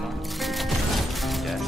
One. Yeah.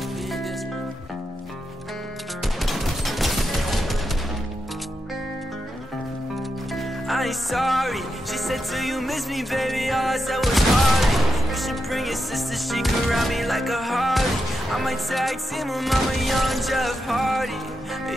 I ain't sorry. She said, Do you miss me, baby? All I said was Harley. You should bring your sister, she could ride me like a Harley. I might tag team with Mama Young Jeff Hardy.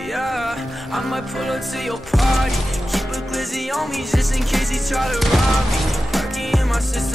Yeah, I might pull up to your party. Keep a glizzy on me just in case he try to rob me. Perky in my system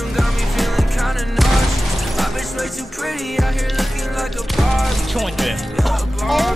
way too pretty out here looking like a Barbie. Oh.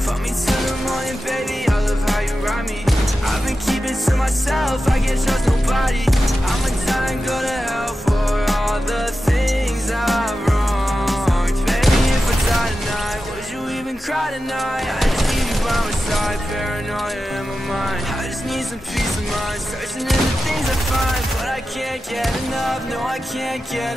Fuck me the morning, baby. I love how you ride me. I've been keeping to myself. I nobody. I'ma and go to hell for all the things I've wronged. Baby, if I die tonight, would you even cry tonight? I you by my side, paranoia in my mind. I just need some peace of mind. Searching in the things I find, but I can't get enough. No, I can't get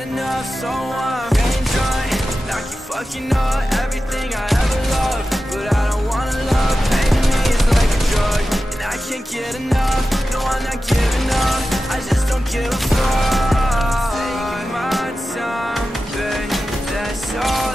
enough. So I'm getting drunk. Like you fucking up everything I ever loved. But I don't wanna love. Pain to me is like a drug. And I can't get enough. No, I'm not giving up. I just don't give a fuck. Take my time, babe. That's all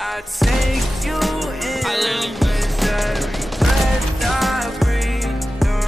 I take you in with every breath I breathe. No,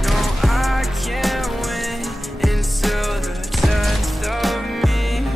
no, I can't win until the death of me.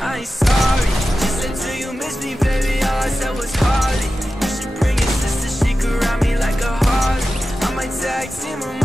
I ain't sorry. She said, Do you miss me, baby? All I said was Harley. You should bring your sister, she could ride me like a Harley. I might tag team with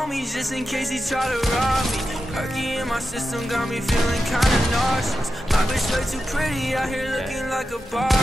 on me just in case he try to rob me. Perky in my system got me feeling kinda nauseous. My bitch way too pretty out here looking like a Barbie.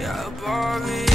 Yeah, a Barbie.